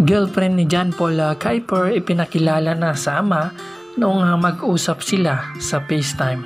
girlfriend ni John Paul uh, Kuiper ipinakilala na sa ama noong uh, mag-usap sila sa FaceTime.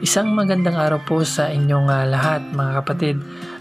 Isang magandang araw po sa inyong uh, lahat mga kapatid.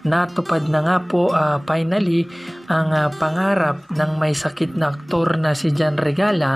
Natupad na nga po uh, finally ang uh, pangarap ng may sakit na aktor na si John Regala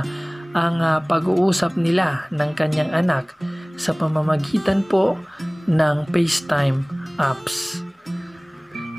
ang uh, pag-uusap nila ng kanyang anak sa pamamagitan po ng FaceTime apps.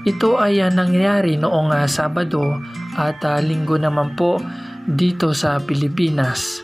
Ito ay uh, nangyari noong uh, Sabado at uh, linggo naman po dito sa Pilipinas.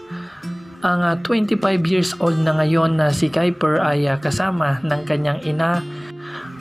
Ang uh, 25 years old na ngayon na si Kuiper ay uh, kasama ng kanyang ina,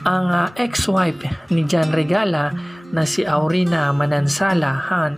ang uh, ex-wife ni John Regala na si Aurina Manansala Han,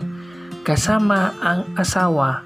kasama ang asawa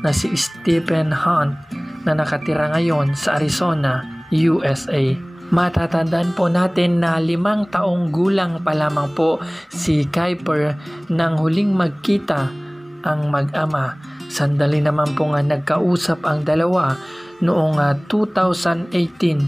na si Stephen Hunt na nakatira ngayon sa Arizona, USA. Matatandaan po natin na limang taong gulang pa lamang po si Kuiper nang huling magkita ang mag-ama. Sandali naman po nga nagkausap ang dalawa noong 2018 ah,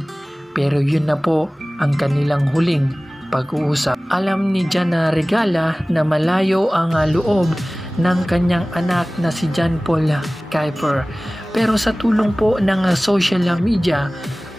pero yun na po ang kanilang huling pag-uusap. Alam ni Jana Regala na malayo ang ah, loob ng kanyang anak na si John Paul Kuiper. Pero sa tulong po ng ah, social media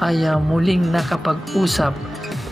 ay uh, muling nakapag-usap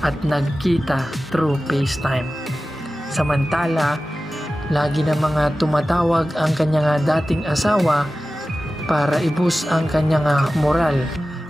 at nagkita through FaceTime. Samantala, lagi na mga tumatawag ang kanyang dating asawa para ibus ang kanyang moral,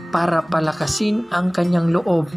para palakasin ang kanyang loob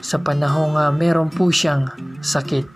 sa panahong uh, meron po siyang sakit.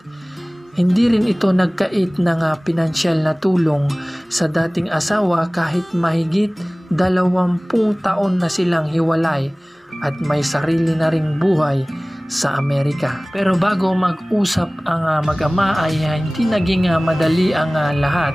Hindi rin ito nagkait ng uh, pinansyal na tulong sa dating asawa kahit mahigit dalawampung taon na silang hiwalay at may sarili na ring buhay sa Amerika. Pero bago mag-usap ang uh, mag-ama ay uh, hindi naging uh, madali ang uh, lahat.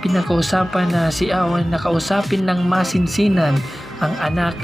Pinakausapan na uh, si Awan na kausapin ng masinsinan ang anak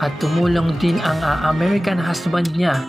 at tumulong din ang uh, American husband niya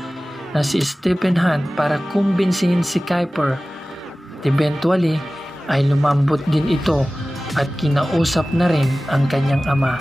na si Stephen Hunt para kumbinsihin si Kuiper. Eventually ay lumambot din ito at kinausap na rin ang kanyang ama.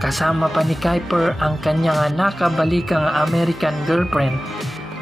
Kasama pa ni Kuiper ang kanyang nakabalikang American girlfriend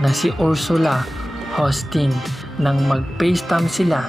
na si Ursula Hostin nang mag-FaceTime sila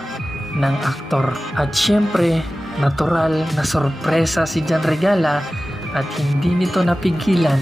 ng aktor. At syempre, natural na sorpresa si Jan Regala at hindi nito napigilan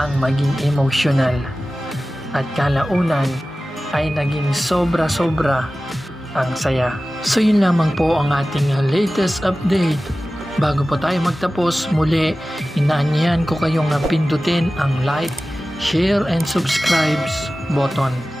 ang maging emotional. At kalaunan ay naging sobra-sobra ang saya. So yun lamang po ang ating latest update Bago po tayo magtapos, muli inaanyahan ko kayong pindutin ang like, share, and subscribe button